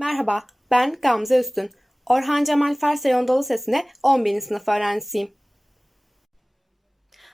Merhaba, ben Gamze Üstün. Orhan Cemal Ferse Yondalı Sesi'ne 11. sınıf öğrencisiyim.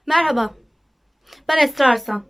Merhaba. Ben Esra Arslan.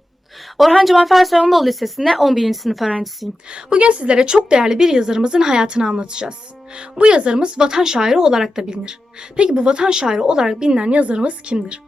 Orhan Cemal Fersoy Anadolu Lisesi'nde 11. sınıf öğrencisiyim. Bugün sizlere çok değerli bir yazarımızın hayatını anlatacağız. Bu yazarımız vatan şairi olarak da bilinir. Peki bu vatan şairi olarak bilinen yazarımız kimdir?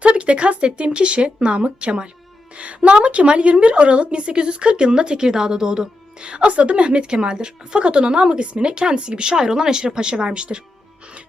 Tabii ki de kastettiğim kişi Namık Kemal. Namık Kemal 21 Aralık 1840 yılında Tekirdağ'da doğdu. Asıl adı Mehmet Kemal'dir. Fakat ona Namık ismini kendisi gibi şair olan Eşref Paşa vermiştir.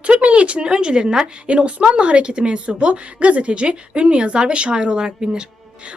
Türk milliyetçinin öncülerinden yeni Osmanlı Hareketi mensubu, gazeteci, ünlü yazar ve şair olarak bilinir.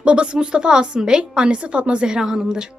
Babası Mustafa Asım Bey, annesi Fatma Zehra Hanım'dır.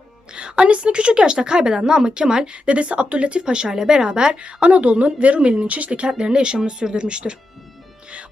Annesini küçük yaşta kaybeden Namık Kemal, dedesi Abdüllatif Paşa ile beraber Anadolu'nun ve Rumeli'nin çeşitli kentlerinde yaşamını sürdürmüştür.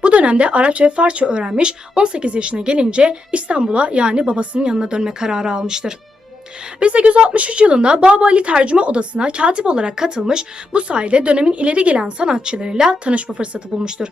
Bu dönemde Arapça ve Farsça öğrenmiş, 18 yaşına gelince İstanbul'a yani babasının yanına dönme kararı almıştır. 1863 yılında Babali Tercüme Odası'na katip olarak katılmış, bu sayede dönemin ileri gelen sanatçılarıyla tanışma fırsatı bulmuştur.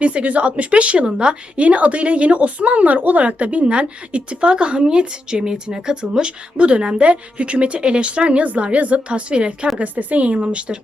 1865 yılında yeni adıyla Yeni Osmanlılar olarak da bilinen İttifak-ı Hamiyet Cemiyeti'ne katılmış, bu dönemde hükümeti eleştiren yazılar yazıp Tasvir-i Efkar gazetesine yayınlamıştır.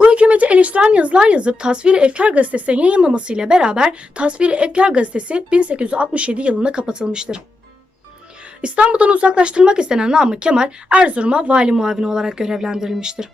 Bu hükümeti eleştiren yazılar yazıp Tasvir-i Efkar gazetesine yayınlamasıyla beraber Tasvir-i Efkar gazetesi 1867 yılında kapatılmıştır. İstanbul'dan uzaklaştırılmak istenen Namık Kemal Erzurum'a vali muavini olarak görevlendirilmiştir.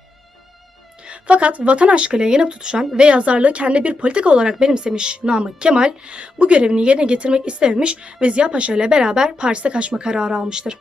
Fakat vatan aşkıyla yanıp tutuşan ve yazarlığı kendi bir politika olarak benimsemiş Namık Kemal bu görevini yerine getirmek istememiş ve Ziya Paşa ile beraber Paris'e kaçma kararı almıştır.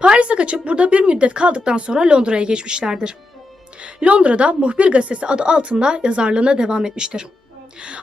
Paris'e kaçıp burada bir müddet kaldıktan sonra Londra'ya geçmişlerdir. Londra'da Muhbir Gazetesi adı altında yazarlığına devam etmiştir.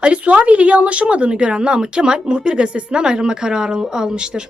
Ali Suavi ile iyi anlaşamadığını gören Namık Kemal Muhbir Gazetesi'nden ayrılma kararı al- almıştır.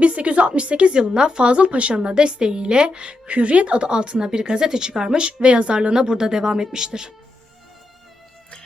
1868 yılında Fazıl Paşa'nın desteğiyle Hürriyet adı altında bir gazete çıkarmış ve yazarlığına burada devam etmiştir.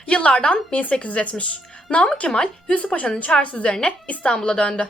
Yıllardan 1870. Namık Kemal, Hüsnü Paşa'nın çağrısı üzerine İstanbul'a döndü.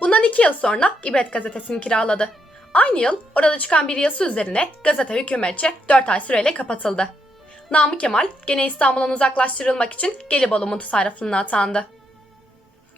Bundan iki yıl sonra İbret gazetesini kiraladı. Aynı yıl orada çıkan bir yazı üzerine gazete hükümetçe 4 ay süreyle kapatıldı. Namık Kemal gene İstanbul'dan uzaklaştırılmak için Gelibolu Mutasarrıflığına atandı.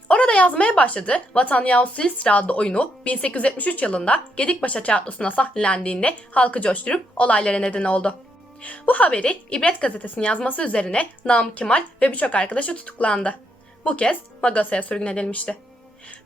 Orada yazmaya başladı. Vatan Yahut Silistre adlı oyunu 1873 yılında Gedikpaşa Tiyatrosu'na sahnelendiğinde halkı coşturup olaylara neden oldu. Bu haberi İbret gazetesinin yazması üzerine Namık Kemal ve birçok arkadaşı tutuklandı. Bu kez Magasa'ya sürgün edilmişti.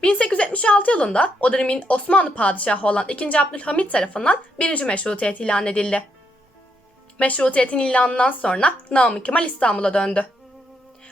1876 yılında o dönemin Osmanlı padişahı olan 2. Abdülhamit tarafından 1. Meşrutiyet ilan edildi. Meşrutiyetin ilanından sonra Namık Kemal İstanbul'a döndü.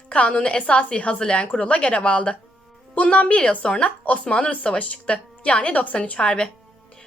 Kanunu Esasi hazırlayan kurula görev aldı. Bundan bir yıl sonra Osmanlı-Rus Savaşı çıktı. Yani 93 Harbi.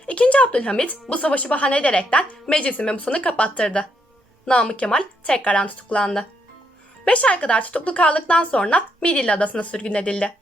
İkinci Abdülhamit bu savaşı bahane ederekten meclisin memusunu kapattırdı. Namık Kemal tekrardan tutuklandı. 5 ay kadar tutuklu kaldıktan sonra Midilli Adası'na sürgün edildi.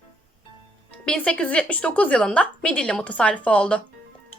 1879 yılında Midilli mutasarrıfı oldu.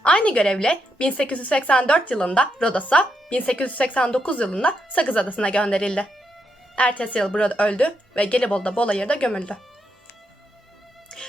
Aynı görevle 1884 yılında Rodos'a, 1889 yılında Sakız Adası'na gönderildi. Ertesi yıl burada öldü ve Gelibolu'da Bolayır'da gömüldü.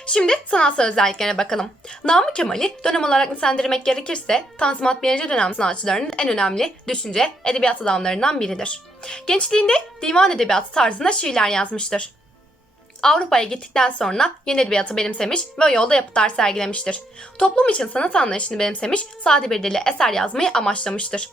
Şimdi sanatsal özelliklerine bakalım. Namık Kemal'i dönem olarak nitelendirmek gerekirse Tanzimat 1. dönem sanatçılarının en önemli düşünce, edebiyat adamlarından biridir. Gençliğinde divan edebiyatı tarzında şiirler yazmıştır. Avrupa'ya gittikten sonra yeni edebiyatı benimsemiş ve o yolda yapıtlar sergilemiştir. Toplum için sanat anlayışını benimsemiş, sade bir dille eser yazmayı amaçlamıştır.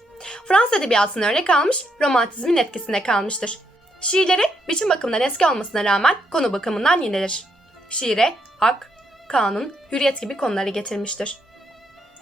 Fransız edebiyatını örnek almış, romantizmin etkisinde kalmıştır. Şiirleri biçim bakımından eski olmasına rağmen konu bakımından yenidir. Şiire hak, kanun, hürriyet gibi konuları getirmiştir.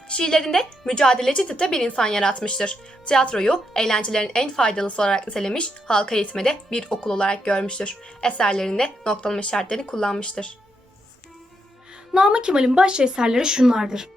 Şiirlerinde mücadeleci tipte bir insan yaratmıştır. Tiyatroyu eğlencelerin en faydalısı olarak nitelemiş, halka eğitmede bir okul olarak görmüştür. Eserlerinde noktalama işaretlerini kullanmıştır. Namık Kemal'in başlı eserleri şunlardır.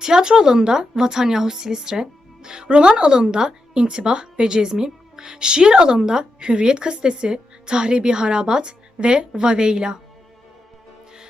Tiyatro alanında Vatan yahut Silistre, roman alanında İntibah ve Cezmi, şiir alanında Hürriyet Gazetesi, Tahribi Harabat ve Vaveyla.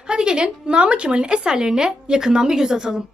Hadi gelin Namık Kemal'in eserlerine yakından bir göz atalım.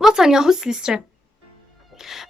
Vatan yahut Silistre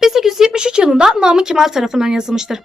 1873 yılında Namık Kemal tarafından yazılmıştır.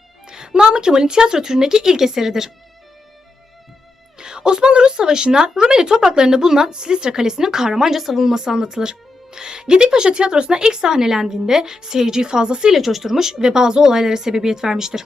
Namık Kemal'in tiyatro türündeki ilk eseridir. Osmanlı-Rus Savaşı'nda Rumeli topraklarında bulunan Silistre Kalesi'nin kahramanca savunulması anlatılır. Gedikpaşa Tiyatrosu'na ilk sahnelendiğinde seyirciyi fazlasıyla coşturmuş ve bazı olaylara sebebiyet vermiştir.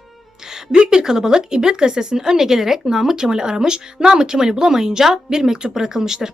Büyük bir kalabalık İbret Gazetesi'nin önüne gelerek Namık Kemal'i aramış, Namık Kemal'i bulamayınca bir mektup bırakılmıştır.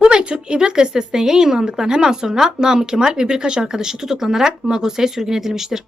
Bu mektup İbret Gazetesi'ne yayınlandıktan hemen sonra Namık Kemal ve birkaç arkadaşı tutuklanarak Magosa'ya sürgün edilmiştir.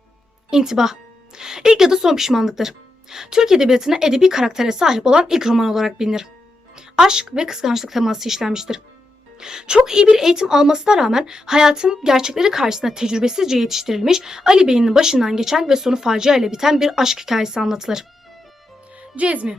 İntibah. İlk ya da son pişmanlıktır. Türk Edebiyatı'na edebi karaktere sahip olan ilk roman olarak bilinir. Aşk ve kıskançlık teması işlenmiştir. Çok iyi bir eğitim almasına rağmen hayatın gerçekleri karşısında tecrübesizce yetiştirilmiş Ali Bey'in başından geçen ve sonu facia ile biten bir aşk hikayesi anlatılır. Cezmi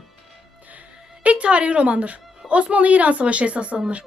İlk tarihi romandır. Osmanlı-İran Savaşı esas alınır.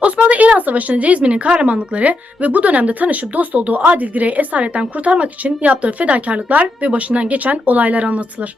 Osmanlı-İran Savaşı'nda Cezmi'nin kahramanlıkları ve bu dönemde tanışıp dost olduğu Adil Girey'i esaretten kurtarmak için yaptığı fedakarlıklar ve başından geçen olaylar anlatılır.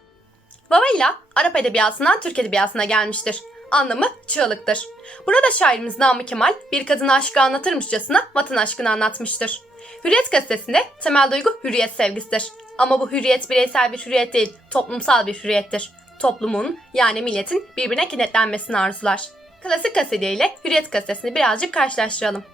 Babayla Arap edebiyatından Türk edebiyatına gelmiştir. Anlamı çığlıktır. Burada şairimiz Namık Kemal bir kadına aşkı anlatırmışçasına vatan aşkını anlatmıştır. Hürriyet gazetesinde temel duygu hürriyet sevgisidir. Ama bu hürriyet bireysel bir hürriyet değil, toplumsal bir hürriyettir. Toplumun yani milletin birbirine kenetlenmesini arzular. Klasik ile Hürriyet gazetesini birazcık karşılaştıralım.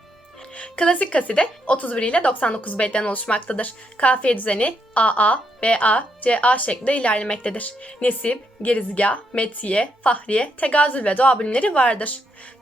Klasik kaside 31 ile 99 beytten oluşmaktadır. Kafiye düzeni AA, BA, CA şeklinde ilerlemektedir. Nesip, gerizgah, metiye, fahriye, tegazül ve doğa bilimleri vardır.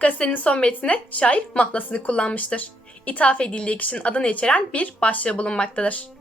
Gazetenin son metnine şair mahlasını kullanmıştır. İthaf edildiği kişinin adını içeren bir başlığı bulunmaktadır.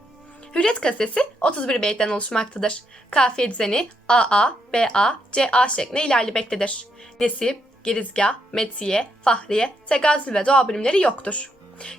Hürriyet gazetesi 31 beytten oluşmaktadır. Kafiye düzeni AA, BA, CA şeklinde ilerlemektedir. Nesip, gerizgah, metiye, fahriye, tegazül ve doğa bilimleri yoktur.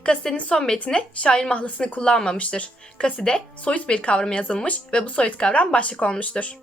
Kasidenin son metni şair mahlasını kullanmamıştır. Kaside soyut bir kavram yazılmış ve bu soyut kavram başlık olmuştur.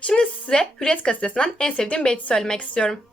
Şimdi size Hürriyet gazetesinden en sevdiğim beyti söylemek istiyorum.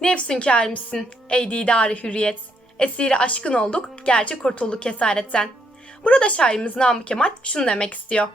Nefsünkâr misin ey didari hürriyet? Esiri aşkın olduk, gerçi kurtulduk esaretten. Burada şairimiz Namık Kemal şunu demek istiyor.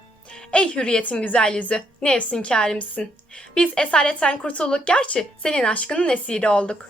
Ey hürriyetin güzel yüzü, nefsünkâr misin? Biz esaretten kurtulduk gerçi, senin aşkının esiri olduk.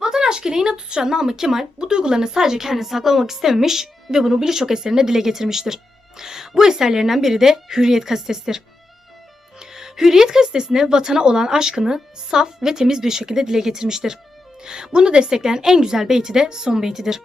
Vatan aşkıyla inat tutuşan Namık Kemal bu duygularını sadece kendine saklamak istememiş ve bunu birçok eserinde dile getirmiştir. Bu eserlerinden biri de Hürriyet gazetesidir. Hürriyet gazetesinde vatana olan aşkını saf ve temiz bir şekilde dile getirmiştir. Bunu destekleyen en güzel beyti de son beytidir.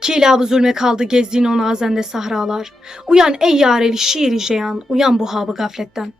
Kilabı zulme kaldı gezdiğin o nazende sahralar. Uyan ey yareli şiiri ceyan, uyan bu habı gafletten.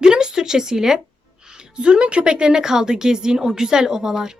Günümüz Türkçesiyle zulmün köpeklerine kaldı gezdiğin o güzel ovalar.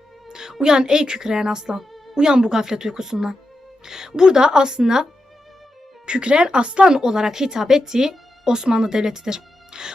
Uyan ey kükreyen aslan. Uyan bu gaflet uykusundan. Burada aslında kükreyen aslan olarak hitap ettiği Osmanlı Devleti'dir.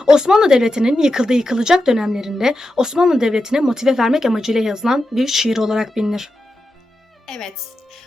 Osmanlı Devleti'nin yıkıldığı yıkılacak dönemlerinde Osmanlı Devleti'ne motive vermek amacıyla yazılan bir şiir olarak bilinir. Evet,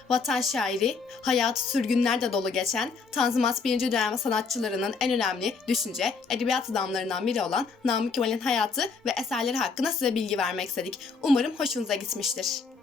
vatan şairi, hayatı sürgünlerde dolu geçen Tanzimat 1. dönem sanatçılarının en önemli düşünce, edebiyat adamlarından biri olan Namık Kemal'in hayatı ve eserleri hakkında size bilgi vermek istedik. Umarım hoşunuza gitmiştir.